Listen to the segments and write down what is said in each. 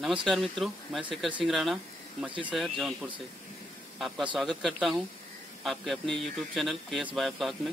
नमस्कार मित्रों, मैं शेखर सिंह राणा, मछली शहर, जौनपुर से। आपका स्वागत करता हूँ आपके अपने यूट्यूब चैनल के एस बायोफ्लॉक में।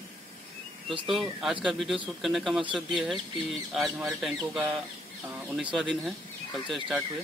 दोस्तों, आज का वीडियो शूट करने का मकसद ये है कि आज हमारे टैंकों का उन्नीसवा दिन है कल्चर स्टार्ट हुए।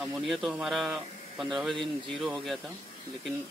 अमोनिया तो हमारा पंद्रहवें दिन ज़ीरो हो गया था, लेकिन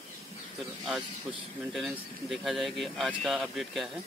फिर आज कुछ मेंटेनेंस देखा जाए कि आज का अपडेट क्या है।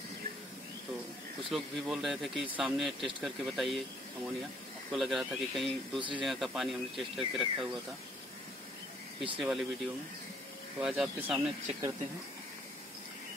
तो कुछ लोग भी बोल रहे थे कि सामने टेस्ट करके बताइए अमोनिया। को लग रहा था कि कहीं दूसरी जगह का पानी हमने टेस्ट करके रखा हुआ था, पिछले वाले वीडियो में। तो आज आपके सामने चेक करते हैं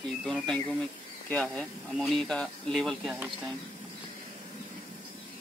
कि दोनों टैंकों में क्या है अमोनिया का लेवल क्या है इस टाइम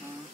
हाँ।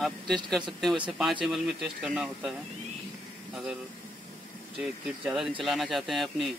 आप टेस्ट कर सकते हैं, वैसे पाँच एम में टेस्ट करना होता है। अगर जो किट ज़्यादा दिन चलाना चाहते हैं अपनी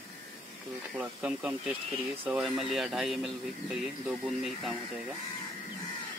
तो थोड़ा कम कम टेस्ट करिए सौ एम या ढाई एम भी करिए, दो बूंद में ही काम हो जाएगा।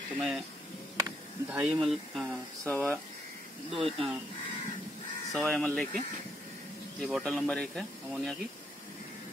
तो मैं ढाई एम एल सवा दो सवा एम एल लेके, ये बॉटल नंबर एक है अमोनिया की।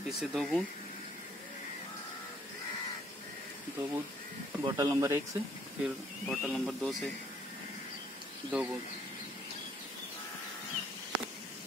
इससे दो बूंद दो बूंद बॉटल नंबर एक से, फिर बॉटल नंबर दो से दो बूंद।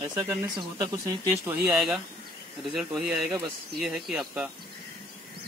ऐसा करने से होता कुछ नहीं टेस्ट वही आएगा रिज़ल्ट वही आएगा, बस ये है कि आपका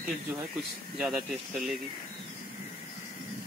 किट जो है कुछ ज़्यादा टेस्ट कर लेगी।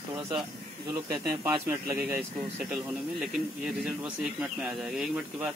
थोड़ा सा जो लोग कहते हैं पाँच मिनट लगेगा इसको सेटल होने में, लेकिन ये रिज़ल्ट बस एक मिनट में आ जाएगा। एक मिनट के बाद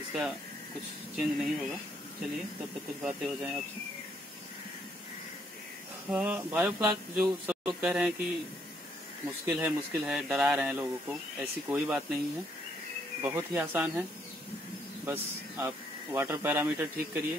इसका कुछ चेंज नहीं होगा। चलिए, तब तक कुछ बातें हो जाए आपसे। हाँ बायोफ्लाक जो सब लोग कह रहे हैं कि मुश्किल है मुश्किल है, डरा रहे हैं लोगों को, ऐसी कोई बात नहीं है। बहुत ही आसान है। बस आप वाटर पैरामीटर ठीक करिए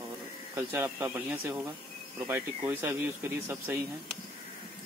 और कल्चर आपका बढ़िया से होगा। प्रोबायोटिक कोई सा भी यूज़ करिए, सब सही है।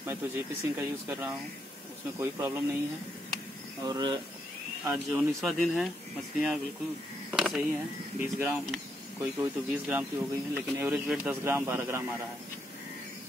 मैं तो जेपी सिंह का यूज़ कर रहा हूँ, उसमें कोई प्रॉब्लम नहीं है। और आज उन्नीसवा दिन है, मछलियाँ बिल्कुल सही हैं, बीस ग्राम, कोई कोई तो बीस ग्राम की हो गई हैं, लेकिन एवरेज वेट दस ग्राम, बारह ग्राम आ रहा है।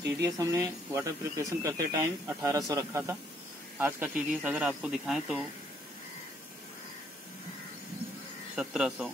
टीडीएस हमने वाटर प्रिपरेशन करते टाइम अठारह सौ रखा था। आज का टीडीएस अगर आपको दिखाएँ तो सत्रह सौ,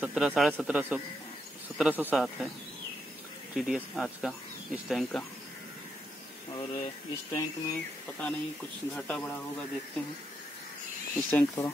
सत्रह, साढ़े सत्रह सौ सत्रह सौ सात है टीडीएस आज का, इस टैंक का। और इस टैंक में पता नहीं कुछ घाटा बड़ा होगा, देखते हैं। इस टैंक थोड़ा।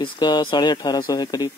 इसका साढ़े अठारह सौ है करीब।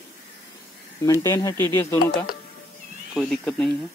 मेंटेन है टीडीएस दोनों का। कोई दिक्कत नहीं है।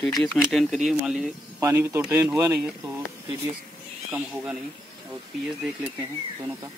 टीडीएस मेंटेन करिए। मान लीजिए, पानी भी तो ड्रेन हुआ नहीं है तो टीडीएस कम होगा नहीं। और पीएस देख लेते हैं दोनों का।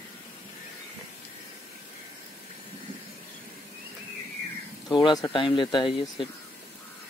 थोड़ा सा टाइम लेता है ये सेट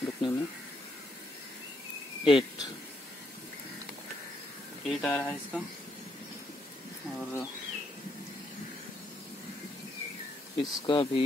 रुकने में। एट एट आ रहा है इसका। और इसका भी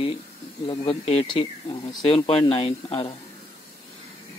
लगभग एट ही, सेवन पॉइंट नाइन आ रहा है।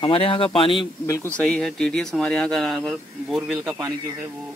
हमारे यहाँ का पानी बिल्कुल सही है। टीडीएस हमारे यहाँ का नॉर्मल बोरवेल का पानी जो है वो,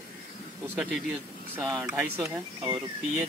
उसका टीडीएस ढाई सौ है और पीएच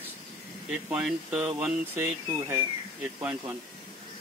8.1 से टू है 8.1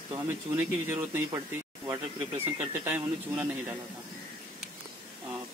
तो हमें चूने की भी ज़रूरत नहीं पड़ती। वाटर प्रिपरेशन करते टाइम हमने चूना नहीं डाला था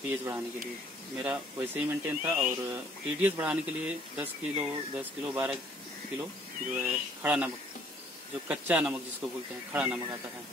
पीएच बढ़ाने के लिए। मेरा वैसे ही मेंटेन था और टीडीएस बढ़ाने के लिए 10 किलो 10 किलो 12 किलो जो है खड़ा नमक, जो कच्चा नमक जिसको बोलते हैं, खड़ा नमक आता है,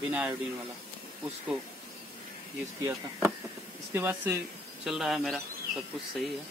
बिना आयोडीन वाला, उसको यूज़ किया था। इसके बाद से चल रहा है मेरा, सब कुछ सही है।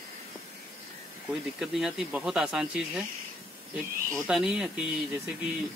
कोई दिक्कत नहीं आती, बहुत आसान चीज़ है। एक होता नहीं है कि जैसे कि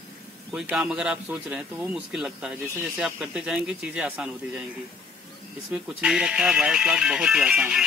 कोई काम अगर आप सोच रहे हैं तो वो मुश्किल लगता है। जैसे जैसे आप करते जाएँगे, चीज़ें आसान होती जाएँगी। इसमें कुछ नहीं रखा है बायो प्लाक बहुत ही आसान है।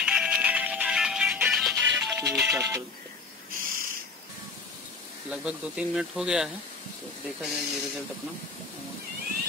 लगभग दो तीन मिनट हो गया है तो देखा जाए ये रिज़ल्ट अपना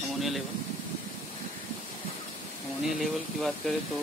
अमोनिया लेवल अमोनिया लेवल की बात करें तो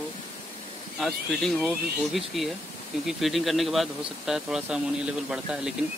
आज फीडिंग हो भी हो भी चुकी है, क्योंकि फीडिंग करने के बाद हो सकता है थोड़ा सा अमोनिया लेवल बढ़ता है, लेकिन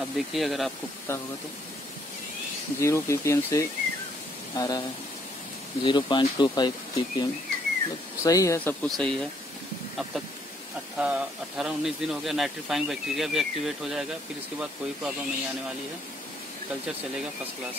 आप देखिए, अगर आपको पता होगा तो। ज़ीरो पीपीएम से आ रहा है। Zero point two five P P M सही है, सब कुछ सही है। अब तक अट्ठारह, उन्नीस दिन हो गया नाइट्रीफाइंग बैक्टीरिया भी एक्टिवेट हो जाएगा, फिर इसके बाद कोई प्रॉब्लम नहीं आने वाली है। कल्चर चलेगा फ़र्स्ट क्लास।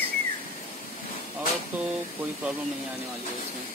और तो कोई प्रॉब्लम नहीं आने वाली है इसमें।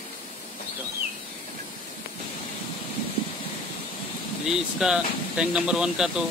जी, इसका टैंक नंबर वन का तो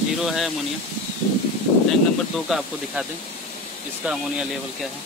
ज़ीरो है अमोनिया टैंक नंबर दो का आपको दिखा दें, इसका अमोनिया लेवल क्या है।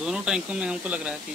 दोनों टैंकों में हमको लग रहा है कि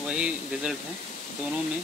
वही रिज़ल्ट है। दोनों में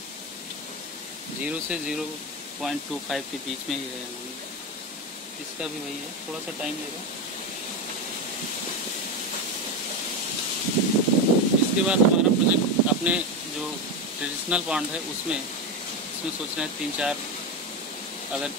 ज़ीरो से ज़ीरो पॉइंट टू फाइव के बीच में ही है इसका भी वही है। थोड़ा सा टाइम लेगा। इसके बाद हमारा प्रोजेक्ट अपने जो ट्रेडिशनल पॉन्ड है उसमें इसमें सोच रहे हैं तीन चार अगर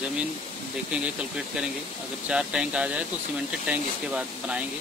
ज़मीन देखेंगे कैलकुलेट करेंगे। अगर चार टैंक आ जाए तो सीमेंटेड टैंक इसके बाद बनाएँगे।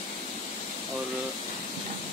और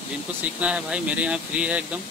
जिनको सीखना है भाई, मेरे यहाँ फ्री है एकदम।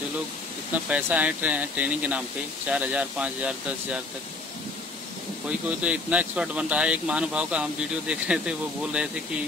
जो लोग इतना पैसा ऐंठ रहे हैं ट्रेनिंग के नाम पे, चार हज़ार, पाँच हज़ार, दस हज़ार तक। कोई कोई तो इतना एक्सपर्ट बन रहा है, एक महानुभाव का हम वीडियो देख रहे थे, वो बोल रहे थे कि,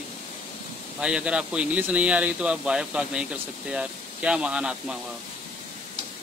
भाई, अगर आपको इंग्लिश नहीं आ रही तो आप बायो फ्लॉग नहीं कर सकते यार। क्या महान आत्मा हुआ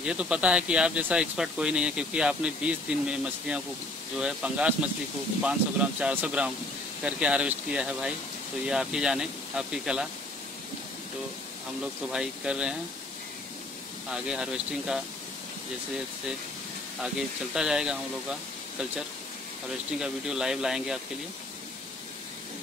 ये तो पता है कि आप जैसा एक्सपर्ट कोई नहीं है, क्योंकि आपने 20 दिन में मछलियों को, जो है पंगास मछली को 500 ग्राम 400 ग्राम करके हार्वेस्ट किया है भाई। तो ये आप ही जाने, आपकी कला। तो हम लोग तो भाई कर रहे हैं। आगे हार्वेस्टिंग का जैसे जैसे आगे चलता जाएगा हम लोग का कल्चर हार्वेस्टिंग का वीडियो लाइव लाएँगे आपके लिए।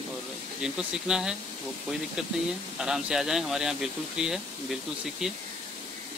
और जिनको सीखना है, वो कोई दिक्कत नहीं है। आराम से आ जाएँ। हमारे यहाँ बिल्कुल फ्री है। बिल्कुल सीखिए।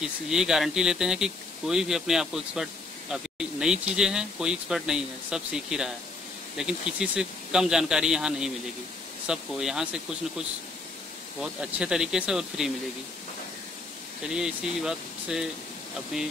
किस, ये गारंटी लेते हैं कि कोई भी अपने आप को एक्सपर्ट अभी नई चीज़ें हैं, कोई एक्सपर्ट नहीं है। सब सीख ही रहा है। लेकिन किसी से कम जानकारी यहाँ नहीं मिलेगी। सबको यहाँ से कुछ न कुछ बहुत अच्छे तरीके से और फ्री मिलेगी। चलिए इसी बात से अपनी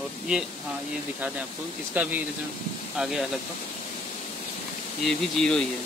और ये हाँ ये दिखा दें आपको। इसका भी रिज़ल्ट आ गया लगभग। ये भी ज़ीरो ही है।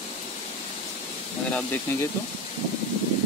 अगर आप देखेंगे तो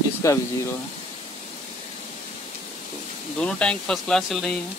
इसका भी ज़ीरो है। तो दोनों टैंक फ़र्स्ट क्लास चल रही हैं।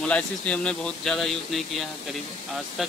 मोलाइसिस भी हमने बहुत ज़्यादा यूज़ नहीं किया है। करीब आज तक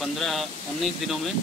पंद्रह, उन्नीस दिनों में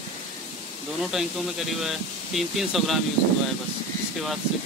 दोनों टैंकों में करीब तीन तीन सौ ग्राम यूज़ हुआ है बस। इसके बाद से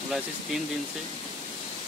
मोलाइसिस तीन दिन से।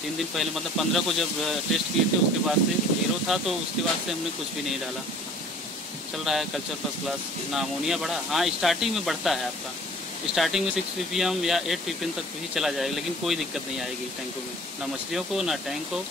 तीन दिन पहले मतलब पंद्रह को जब टेस्ट किए थे, उसके बाद से ज़ीरो था तो उसके बाद से हमने कुछ भी नहीं डाला। चल रहा है कल्चर फ़र्स्ट क्लास ना अमोनिया बढ़ा। हाँ स्टार्टिंग में बढ़ता है आपका। स्टार्टिंग में सिक्स पीपीएम या एट पीपीएम तक भी चला जाएगा, लेकिन कोई दिक्कत नहीं आएगी टैंकों में। ना मछलियों को, ना टैंक को।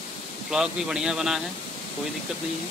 फ्लॉग भी बढ़िया बना है, कोई दिक्कत नहीं है।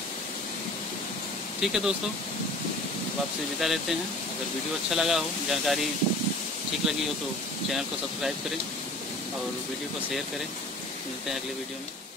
ठीक है दोस्तों, अब आपसे विदा लेते हैं। अगर वीडियो अच्छा लगा हो, जानकारी ठीक लगी हो तो चैनल को सब्सक्राइब करें और वीडियो को शेयर करें। मिलते हैं अगले वीडियो में।